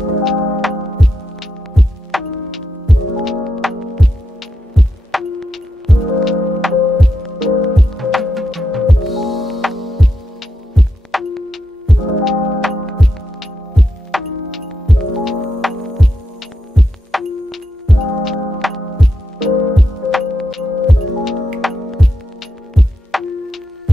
Bye.